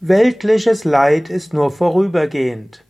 Weltliches Leid ist nur vorübergehend.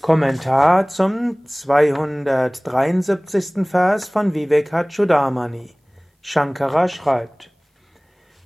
Kommentar zum 273. Vers von Vivekachudamani. Shankara schreibt: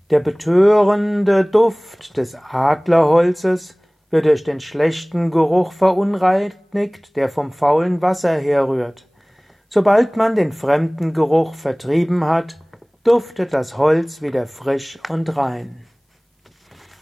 Der betörende Duft des Adlerholzes wird durch den schlechten Geruch verunreinigt, der vom faulen Wasser herrührt. Sobald man den fremden Geruch vertrieben hat, duftet das Holz wieder frisch und rein.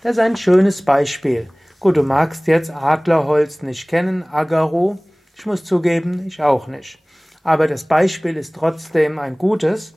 Das ist ein schönes Beispiel. Gut, du magst jetzt Adlerholz nicht kennen, Agaro. Ich muss zugeben, ich auch nicht. Aber das Beispiel ist trotzdem ein gutes,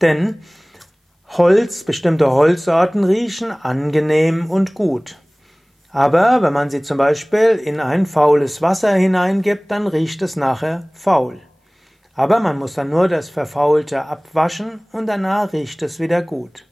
denn Holz, bestimmte Holzsorten riechen angenehm und gut. Aber wenn man sie zum Beispiel in ein faules Wasser hineingibt, dann riecht es nachher faul. Aber man muss dann nur das Verfaulte abwaschen und danach riecht es wieder gut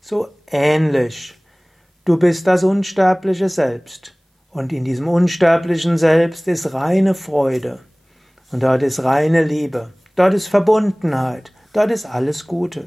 so ähnlich. Du bist das unsterbliche Selbst. Und in diesem unsterblichen Selbst ist reine Freude. Und dort ist reine Liebe. Dort ist Verbundenheit. Dort ist alles Gute.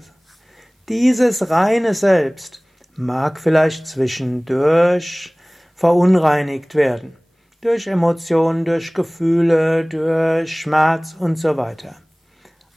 Dieses reine Selbst mag vielleicht zwischendurch verunreinigt werden. Durch Emotionen, durch Gefühle, durch Schmerz und so weiter.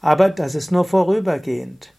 Aber das ist nur vorübergehend.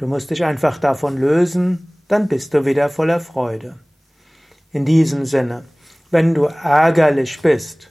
Du musst dich einfach davon lösen, dann bist du wieder voller Freude. In diesem Sinne, wenn du ärgerlich bist,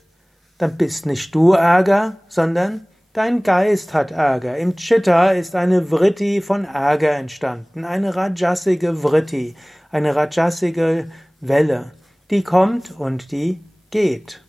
dann bist nicht du Ärger, sondern dein Geist hat Ärger. Im Chitta ist eine Vritti von Ärger entstanden, eine rajasige Vritti, eine rajasige Welle, die kommt und die geht.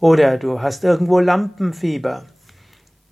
Oder du hast irgendwo Lampenfieber.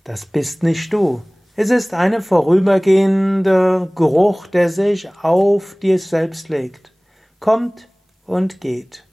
Das bist nicht du, es ist eine vorübergehende Geruch, der sich auf dir selbst legt, kommt und geht.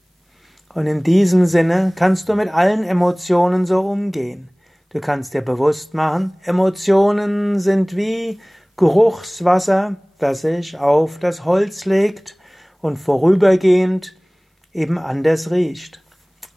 Und in diesem Sinne kannst du mit allen Emotionen so umgehen. Du kannst dir bewusst machen, Emotionen sind wie Geruchswasser, das sich auf das Holz legt und vorübergehend eben anders riecht.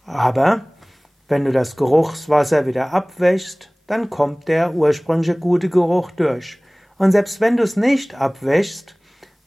Aber wenn du das Geruchswasser wieder abwäschst, dann kommt der ursprüngliche gute Geruch durch. Und selbst wenn du es nicht abwäschst,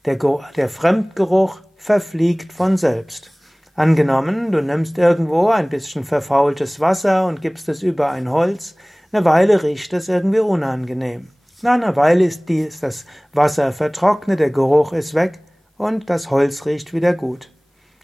der, der Fremdgeruch verfliegt von selbst. Angenommen, du nimmst irgendwo ein bisschen verfaultes Wasser und gibst es über ein Holz, eine Weile riecht es irgendwie unangenehm. Nach einer Weile ist, dies, das Wasser vertrocknet, der Geruch ist weg und das Holz riecht wieder gut.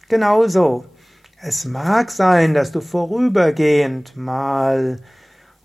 Genau so. Es mag sein, dass du vorübergehend mal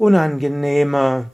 unangenehme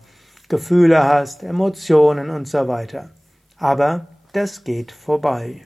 Gefühle hast, Emotionen und so weiter. Aber das geht vorbei.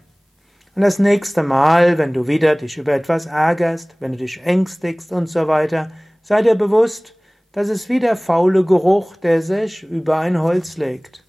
Und das nächste Mal, wenn du wieder dich über etwas ärgerst, wenn du dich ängstigst und so weiter, sei dir bewusst, das ist wie der faule Geruch, der sich über ein Holz legt.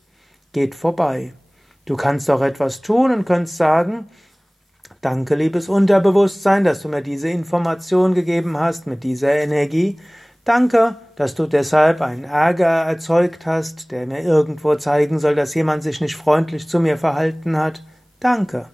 Geht vorbei. Du kannst auch etwas tun und kannst sagen, Danke, liebes Unterbewusstsein, dass du mir diese Information gegeben hast mit dieser Energie. Danke, dass du deshalb einen Ärger erzeugt hast, der mir irgendwo zeigen soll, dass jemand sich nicht freundlich zu mir verhalten hat. Danke.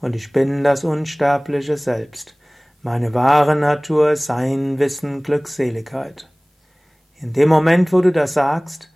Und ich bin das unsterbliche Selbst. Meine wahre Natur, Sein, Wissen, Glückseligkeit. In dem Moment, wo du das sagst,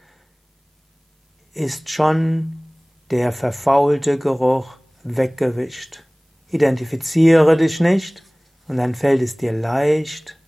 ist schon der verfaulte Geruch weggewischt. Identifiziere dich nicht und dann fällt es dir leicht,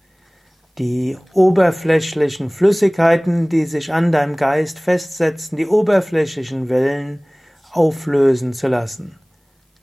die oberflächlichen Flüssigkeiten, die sich an deinem Geist festsetzen, die oberflächlichen Wellen auflösen zu lassen.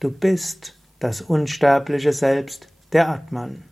Du bist das unsterbliche Selbst, der Atman.